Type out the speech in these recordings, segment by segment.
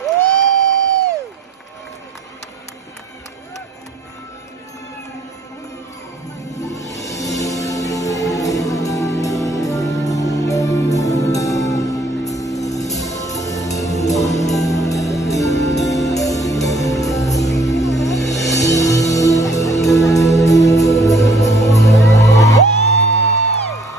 Woo!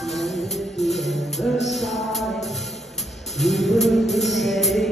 the other side, we would be safe.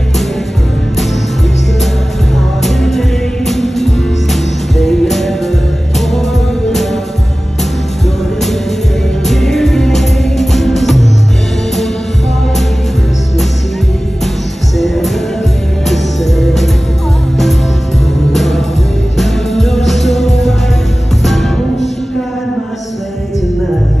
love.